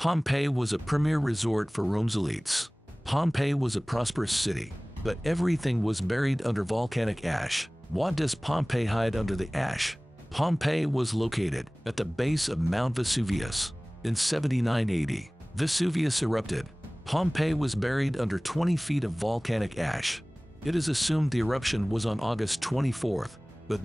Pompeii was a premier resort for Rome's elites. Pompeii was a prosperous city, but everything was buried under volcanic ash. What does Pompeii hide under the ash? Pompeii was located at the base of Mount Vesuvius. In 7980, Vesuvius erupted. Pompeii was buried under 20 feet of volcanic ash. It is assumed the eruption was on August 24th, but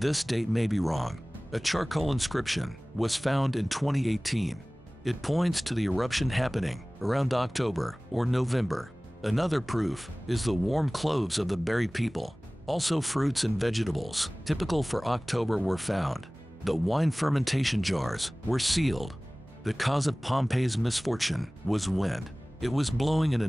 this date may be wrong. A charcoal inscription was found in 2018. It points to the eruption happening around October or November. Another proof is the warm clothes of the buried people. Also fruits and vegetables, typical for October were found. The wine fermentation jars were sealed. The cause of Pompeii's misfortune was wind. It was blowing in a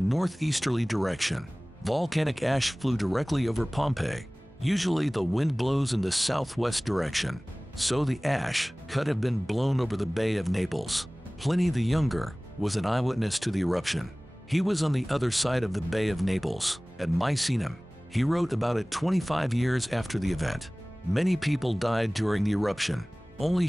northeasterly direction. Volcanic ash flew directly over Pompeii. Usually the wind blows in the southwest direction, so the ash could have been blown over the Bay of Naples. Pliny the Younger was an eyewitness to the eruption. He was on the other side of the Bay of Naples, at Misenum. He wrote about it 25 years after the event. Many people died during the eruption. Only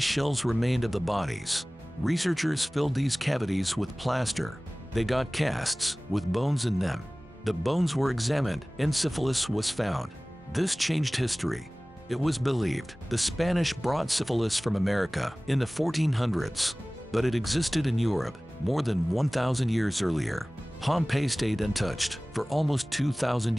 shells remained of the bodies. Researchers filled these cavities with plaster. They got casts with bones in them. The bones were examined and syphilis was found. This changed history. It was believed the Spanish brought syphilis from America in the 1400s but it existed in Europe more than 1,000 years earlier. Pompeii stayed untouched for almost 2,000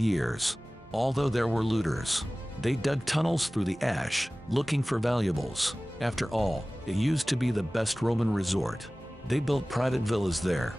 years. Although there were looters, they dug tunnels through the ash, looking for valuables. After all, it used to be the best Roman resort. They built private villas there.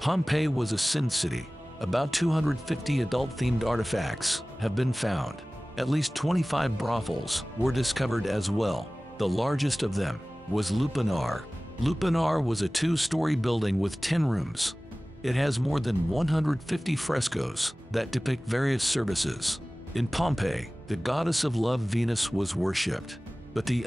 Pompeii was a sin city. About 250 adult-themed artifacts have been found. At least 25 brothels were discovered as well. The largest of them was Lupanar, Lupanar was a two-story building with 10 rooms. It has more than 150 frescoes that depict various services. In Pompeii, the goddess of love Venus was worshipped, but the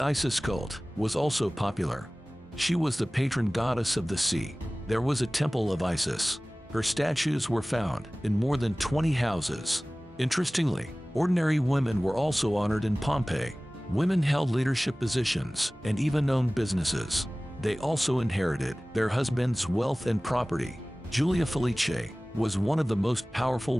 Isis cult was also popular. She was the patron goddess of the sea. There was a temple of Isis. Her statues were found in more than 20 houses. Interestingly, ordinary women were also honored in Pompeii. Women held leadership positions and even owned businesses. They also inherited their husband's wealth and property. Julia Felice was one of the most powerful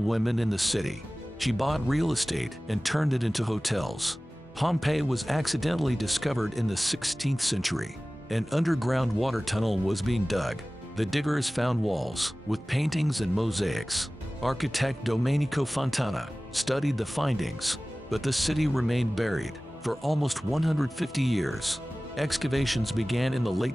women in the city. She bought real estate and turned it into hotels. Pompeii was accidentally discovered in the 16th century. An underground water tunnel was being dug. The diggers found walls with paintings and mosaics. Architect Domenico Fontana studied the findings, but the city remained buried for almost 150 years. Excavations began in the late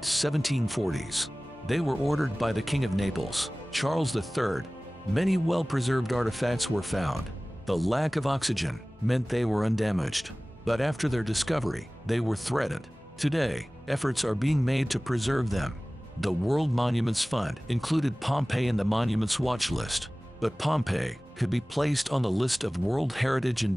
1740s. They were ordered by the King of Naples, Charles III. Many well-preserved artifacts were found. The lack of oxygen meant they were undamaged, but after their discovery, they were threatened. Today, efforts are being made to preserve them. The World Monuments Fund included Pompeii in the Monuments Watch list, but Pompeii could be placed on the list of World Heritage in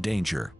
danger